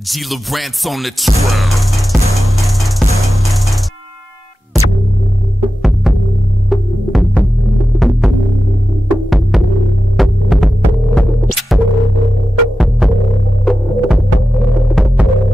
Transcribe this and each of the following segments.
G. Lawrence on the track.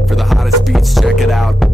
For the hottest beats, check it out.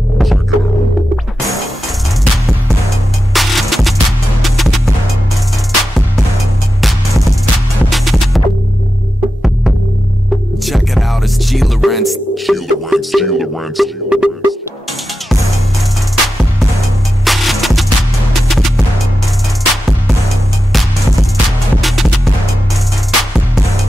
Out, it's G. Lawrence. G. Lawrence, G. Lawrence,